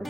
I'm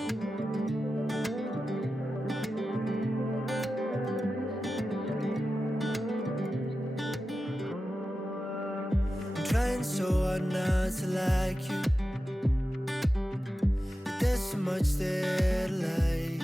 trying so hard not to like you. There's so much that I like.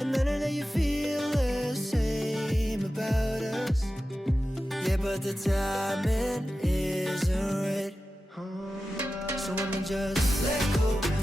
And I know that you feel the same about us. Yeah, but the timing isn't right. So I'ma just let go.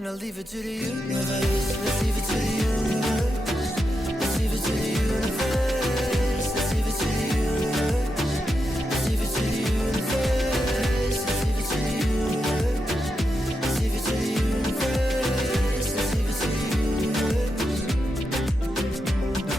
And I'll leave it to the universe. Let's leave it to the universe. Let's leave it to the universe. Let's leave it to the universe. Let's leave it to the universe. Let's leave it to the universe. Let's leave it to the universe. Let's leave it to the universe.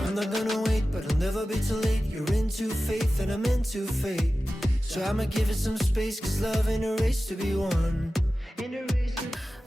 I'm not gonna wait, but I'll never be too late. You're into faith and I'm into fate. So I'ma give it some space, cause love ain't a race to be won.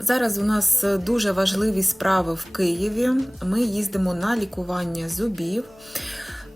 Зараз у нас дуже важливі справи в Києві. Ми їздимо на лікування зубів.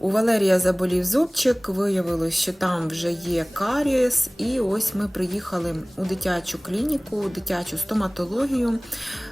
У Валерія заболів зубчик, виявилось, що там вже є карієс, і ось ми приїхали у дитячу клініку, дитячу стоматологію.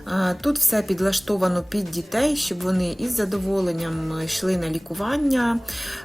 Е, Тут все підлаштовано під дітей, щоб вони із задоволенням йшли на лікування,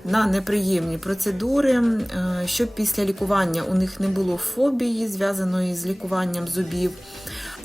на неприємні процедури, е, щоб після лікування у них не було фобії, зв'язаної з лікуванням зубів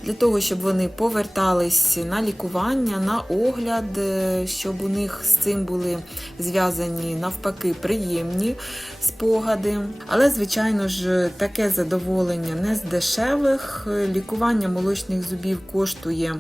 для того, щоб вони повертались на лікування, на огляд, е, щоб у них з цим були зв'язані навпаки приємні спогади. Але, звичайно ж, таке задоволення не з дешевих. Лікування молочних зубів коштує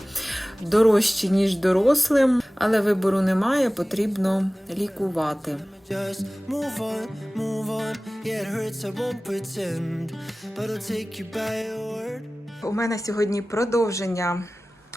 дорожче, ніж дорослим, але вибору немає, потрібно лікувати. Just move on, move on. Yeah, it hurts, I won't pretend. But I'll take you by your word. У мене сьогодні продовження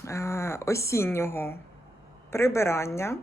е, осіннього прибирання.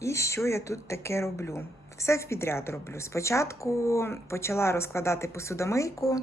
І що я тут таке роблю? Все в підряд роблю. Спочатку почала розкладати посудомийку,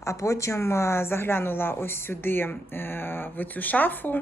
а потім е, заглянула ось сюди е, в цю шафу,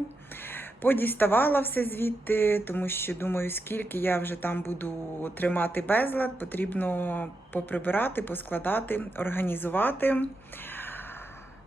подіставала все звідти, тому що думаю, скільки я вже там буду тримати безлад, потрібно поприбирати, поскладати, організувати.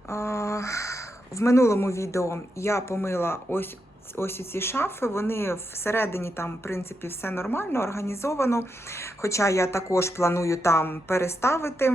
В минулому відео я помила ось ось ці шафи. Вони всередині там, в принципі, все нормально, організовано. Хоча я також планую там переставити.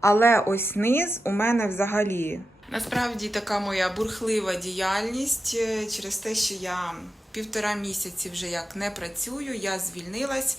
Але ось низ у мене взагалі. Насправді така моя бурхлива діяльність е, через те, що я півтора місяці вже як не працюю, я звільнилась.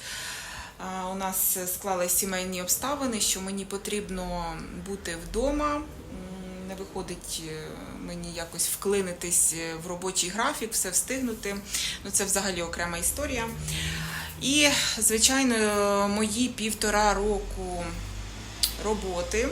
У нас склались сімейні обставини, що мені потрібно бути вдома. Не виходить е, мені якось вклинитись е, в робочий графік, все встигнути. Ну це взагалі окрема історія. І, звичайно, мої півтора року роботи.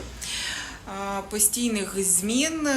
Постійних змін е,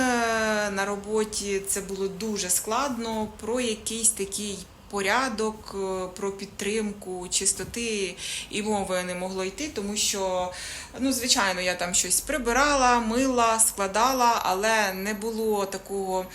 на роботі це було дуже складно. Про якийсь такий порядок, е, про підтримку чистоти і мови не могло йти, тому що, ну, звичайно, я там щось прибирала, мила, складала, але не було такого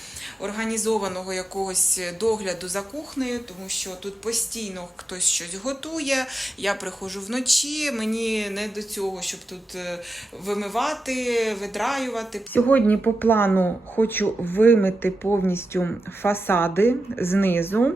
організованого якогось догляду за кухнею, тому що тут постійно хтось щось готує. Я приходжу вночі, мені не до цього, щоб тут е, вимивати, видраювати. Сьогодні по плану хочу вимити повністю фасади знизу,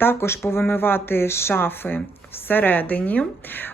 також повимивати шафи. Всередині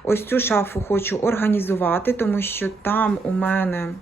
ось цю шафу хочу організувати, тому що там у мене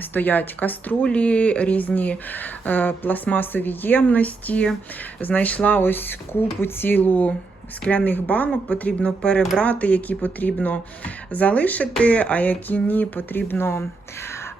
стоять каструлі, різні е, пластмасові ємності. Знайшла ось купу цілу скляних банок, потрібно перебрати, які потрібно залишити, а які ні, потрібно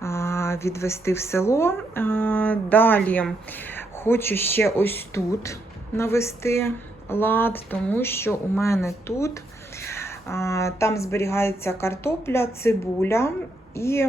а, відвести в село. А, Далі хочу ще ось тут навести лад, тому що у мене тут там зберігається картопля, цибуля і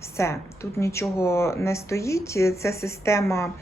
все. Тут нічого не стоїть. Це система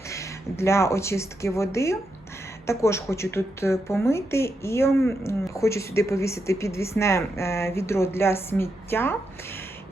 для очистки води. Також хочу тут е, помити і хочу сюди повісити підвісне е, відро для сміття.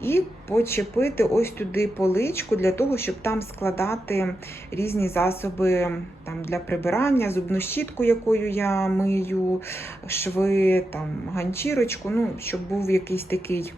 І почепити ось туди поличку для того, щоб там складати різні засоби там, для прибирання, зубну щітку, якою я мию, шви, там, ганчірочку, ну, щоб був якийсь такий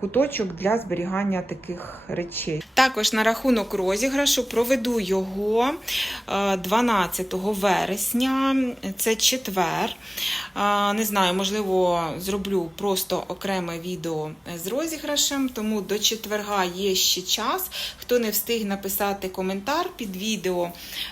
куточок для зберігання таких речей. Також на рахунок розіграшу проведу його е, 12 вересня, це четвер. Е, Не знаю, можливо, зроблю просто окреме відео з розіграшем, тому до четверга є ще час. Хто не встиг написати коментар під відео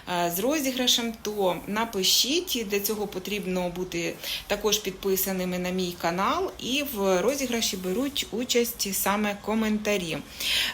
е, з розіграшем, то напишіть. Для цього потрібно бути також підписаними на мій канал, і в розіграші беруть участь саме коментарі.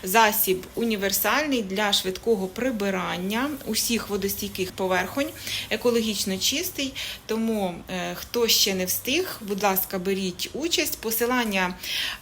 Засіб універсальний для швидкого прибирання усіх водостійких поверхонь, екологічно чистий. Тому е, хто ще не встиг, будь ласка, беріть участь. Посилання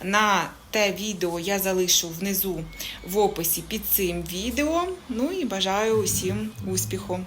на те відео я залишу внизу в описі під цим відео. Ну і бажаю усім успіху!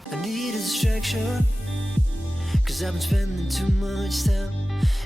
Cause I've been spending too much time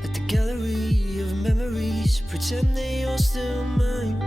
at the gallery memories. Pretend they are still mine.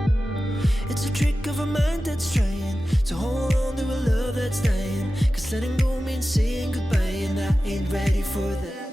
It's a trick of a mind that's trying to hold on to a love that's dying. Cause letting go means saying goodbye, and I ain't ready for that.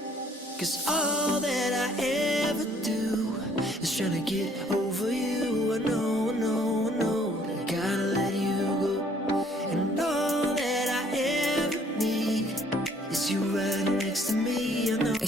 Cause all that I ever do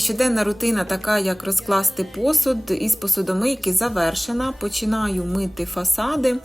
Щоденна рутина, така як розкласти посуд із посудомийки, завершена. Починаю мити фасади.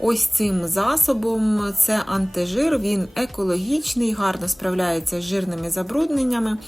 Ось цим засобом це антижир, він екологічний, гарно справляється з жирними забрудненнями.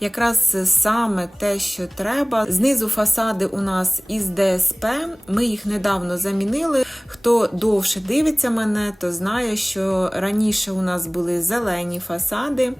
Якраз саме те, що треба. Знизу фасади у нас із ДСП. Ми їх недавно замінили. Хто довше дивиться мене, то знає, що раніше у нас були зелені фасади.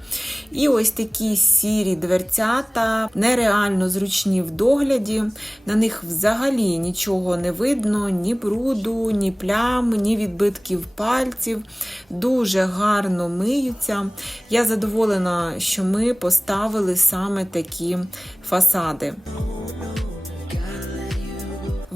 І ось такі сірі дверцята, нереально зручні в догляді. На них взагалі нічого не видно, ні бруду, ні плям, ні відбитків пальців. Дуже гарно миються. Я задоволена, що ми поставили саме такі фасади.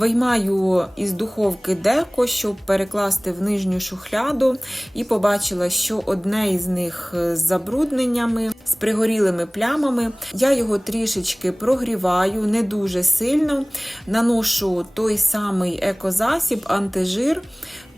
Виймаю із духовки деко, щоб перекласти в нижню шухляду, і побачила, що одне із них з забрудненнями, з пригорілими плямами. Я його трішечки прогріваю, не дуже сильно. Наношу той самий екозасіб, антижир.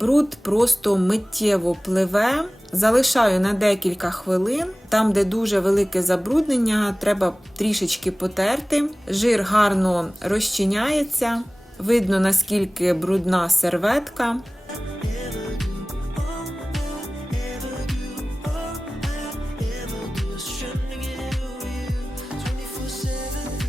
Бруд просто миттєво пливе. Залишаю на декілька хвилин. Там, де дуже велике забруднення, треба трішечки потерти. Жир гарно розчиняється. Видно, наскільки брудна серветка.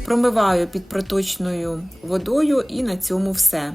Промиваю під проточною водою і на цьому все.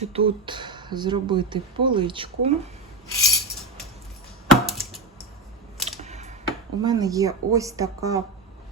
Хочу тут зробити поличку. У мене є ось така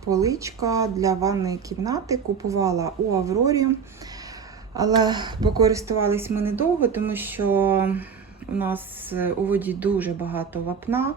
поличка для ванної кімнати. Купувала у Аврорі, але покористувались ми недовго, тому що у нас у воді дуже багато вапна.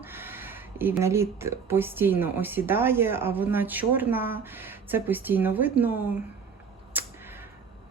І наліт постійно осідає, а вона чорна, це постійно видно.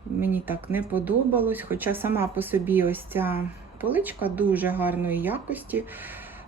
Мені так не подобалось, хоча сама по собі ось ця поличка дуже гарної якості,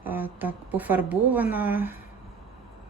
е, так пофарбована,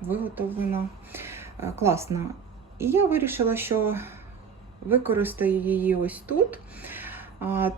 виготовлена, е, класна. І я вирішила, що використаю її ось тут.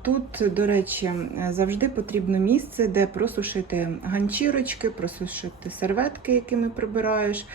Тут, до речі, завжди потрібно місце, де просушити ганчірочки, просушити серветки, якими прибираєш.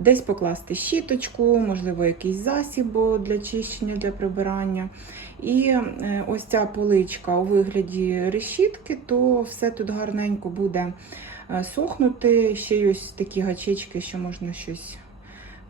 Десь покласти щіточку, можливо, якийсь засіб для чищення, для прибирання. І е, ось ця поличка у вигляді решітки, то все тут гарненько буде е, сохнути. Ще й ось такі гачечки, що можна щось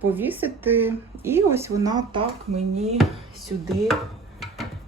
повісити. І ось вона так мені сюди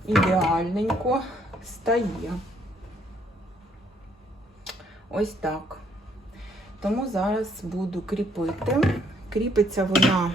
ідеальненько стає. Ось так. Тому зараз буду кріпити. Кріпиться вона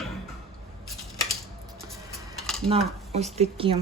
на ось такі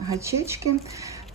гачечки.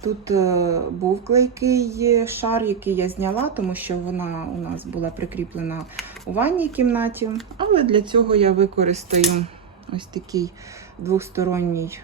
Тут е, був клейкий шар, який я зняла, тому що вона у нас була прикріплена у ванній кімнаті. Але для цього я використаю ось такий двосторонній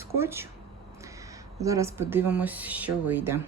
скотч. Зараз подивимось, що вийде.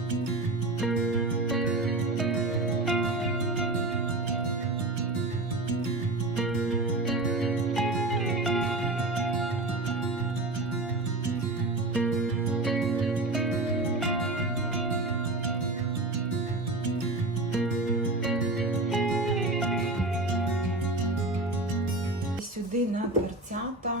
Дверцята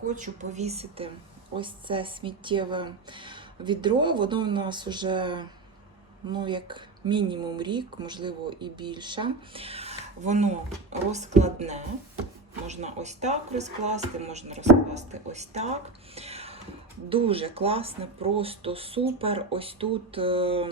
хочу повісити ось це сміттєве відро. Воно у нас уже, ну, як мінімум рік, можливо, і більше. Воно розкладне. Можна ось так розкласти, можна розкласти ось так. Дуже класно, просто супер. Ось тут е, е,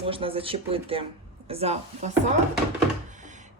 можна зачепити за фасад.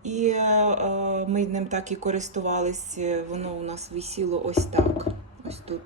І е, ми ним так і користувались. Воно у нас висіло ось так. Ось тут.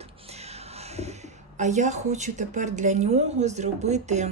А я хочу тепер для нього зробити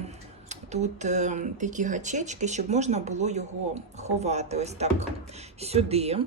тут е, такі гачечки, щоб можна було його ховати ось так сюди.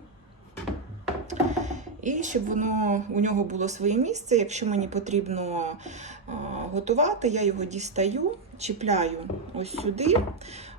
І щоб воно у нього було своє місце. Якщо мені потрібно е, готувати, я його дістаю, чіпляю ось сюди,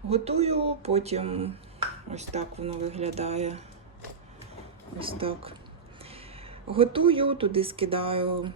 готую, потім ось так воно виглядає. Ось так. Готую, туди скидаю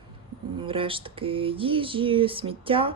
рештки їжі, сміття.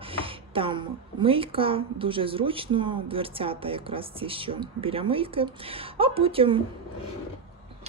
Там мийка, дуже зручно, дверцята якраз ці, що біля мийки. А потім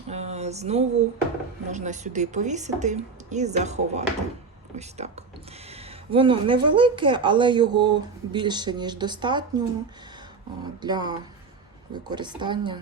е, знову можна сюди повісити і заховати. Ось так. Воно невелике, але його більше, ніж достатньо для використання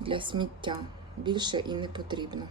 для сміття. Більше і не потрібно.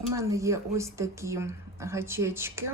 У мене є ось такі гачечки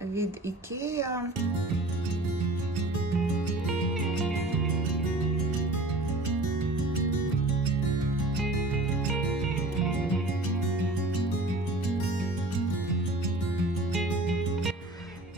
від IKEA.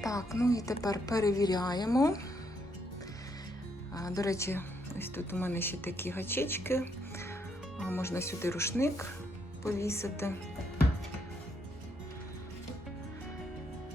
Так, ну і тепер перевіряємо. До речі, ось тут у мене ще такі гачечки. Можна сюди рушник повісити.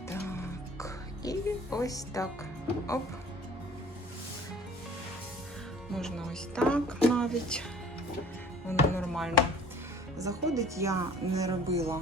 Так, і ось так. Оп. Можна ось так навіть. Воно нормально заходить. Я не робила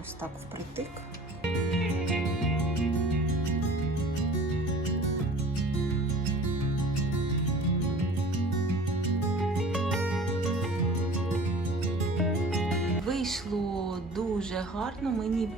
ось так впритик.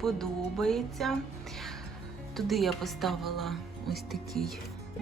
Подобається. Туди я поставила ось такий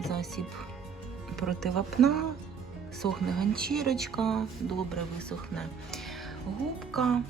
засіб проти вапна, сохне ганчірочка, добре висохне губка.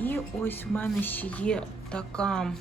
І ось в мене ще є така,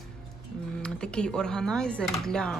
такий органайзер для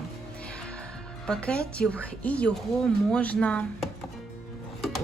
пакетів, і його можна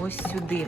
ось сюди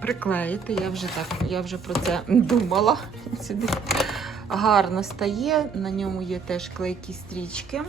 приклеїти. Я вже так, я вже про це думала. Сюди гарно стає. На ньому є теж клейкі стрічки.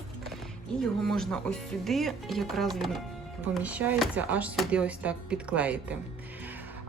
І його можна ось сюди, якраз він поміщається, аж сюди ось так підклеїти.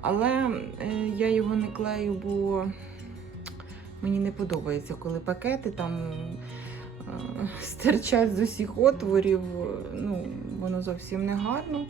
Але е, я його не клею, бо мені не подобається, коли пакети там е, стирчать з усіх отворів. Ну, воно зовсім не гарно.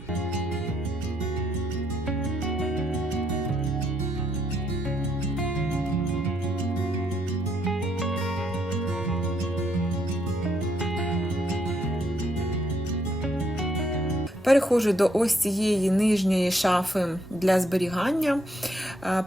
Переходжу до ось цієї нижньої шафи для зберігання,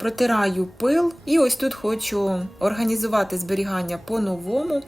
протираю пил, і ось тут хочу організувати зберігання по-новому.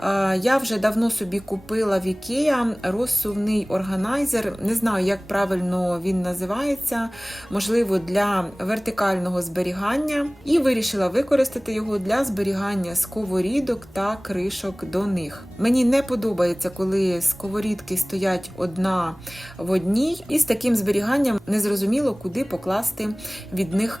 Е, Я вже давно собі купила в IKEA розсувний органайзер. Не знаю, як правильно він називається, можливо, для вертикального зберігання. І вирішила використати його для зберігання сковорідок та кришок до них. Мені не подобається, коли сковорідки стоять одна в одній, і з таким зберіганням незрозуміло, куди покласти від них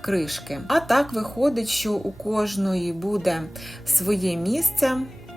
кришки. А так виходить, що у кожної буде своє місце.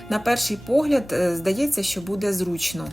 На перший погляд е, здається, що буде зручно.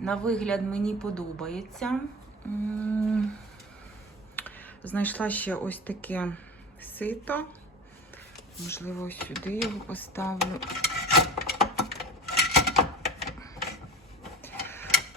На вигляд мені подобається. Знайшла ще ось таке сито. Можливо, сюди його поставлю.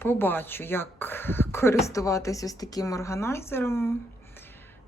Побачу, як користуватись ось таким органайзером.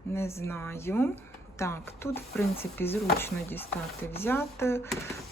Не знаю. Так, тут, в принципі, зручно дістати, взяти.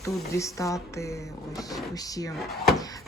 Тут дістати ось усі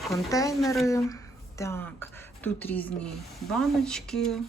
контейнери. Так, тут різні баночки.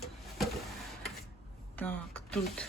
Так, тут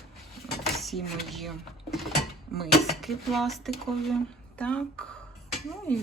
всі мої миски пластикові. Так. Ну і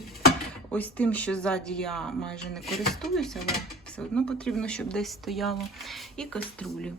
ось тим, що ззаді я майже не користуюся, але все одно потрібно, щоб десь стояло. І каструлі.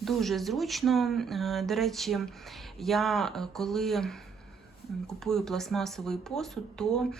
Дуже зручно. Е, До речі, я е, коли купую пластмасовий посуд, то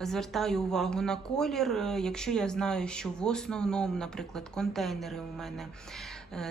звертаю увагу на колір. Е, Якщо я знаю, що в основному, наприклад, контейнери у мене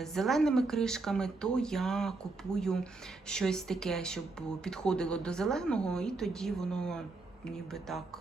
з зеленими кришками, то я купую щось таке, щоб підходило до зеленого, і тоді воно ніби так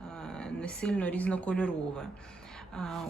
е, не сильно різнокольорове.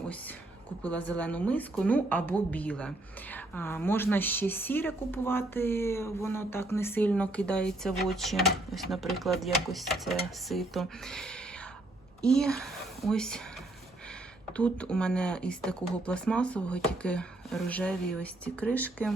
Ось купила зелену миску, ну або біле. Можна ще сіре купувати, воно так не сильно кидається в очі. Ось, наприклад, якось це сито. І ось тут у мене із такого пластмасового тільки рожеві ось ці кришки,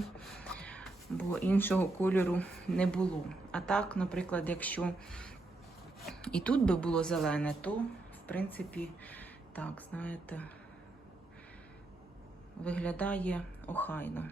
бо іншого кольору не було. А так, наприклад, якщо і тут би було зелене, то, в принципі, так, знаєте, виглядає охайно.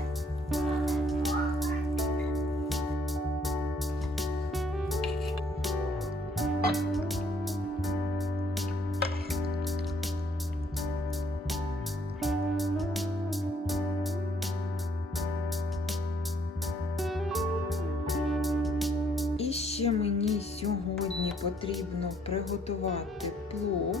Приготувати плов.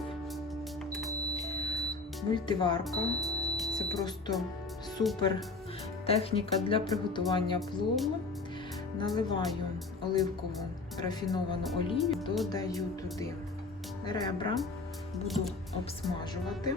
Мультиварка. Це просто супер техніка для приготування плову. Наливаю оливкову рафіновану олію, додаю туди ребра, буду обсмажувати.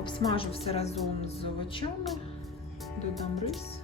Обсмажу все разом з овочами, додам рис,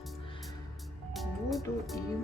воду і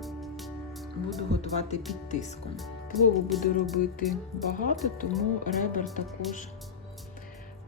буду готувати під тиском. Плову буду робити багато, тому ребер також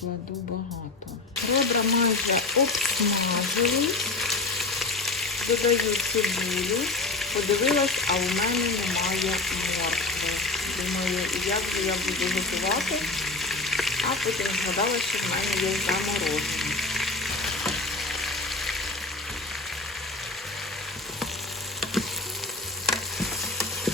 кладу багато. Ребра майже обсмажились, додаю цибулю, подивилась, а у мене немає моркви. Думаю, як же я буду готувати. а потім згадала, що в мене є заморожені.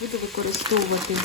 Буду використовувати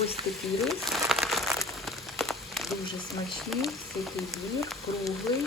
ось такий рис. Дуже смачний, ситий двір, круглий.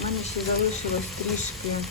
У мене ще залишилось трішки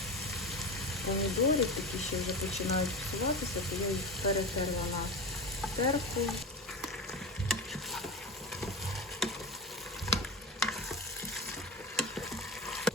помідорів, такі ще вже починають псуватися, то я їх перетерла на терку.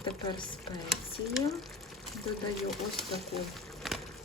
Тепер спеції. Додаю ось таку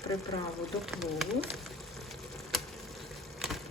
приправу до плову.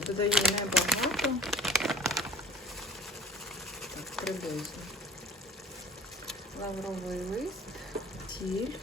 Додаю небагато, так, приблизно. Лавровий лист, тіль.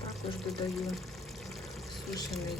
Також додаю сушений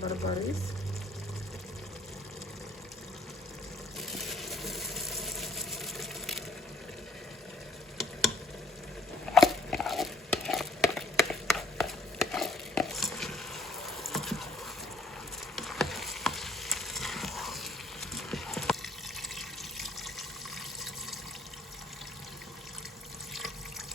барбарис.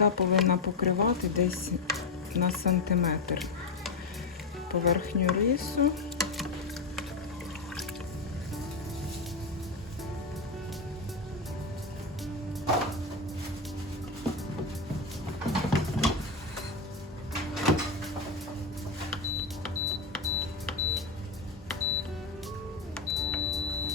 Вода повинна покривати десь на сантиметр поверхню рису.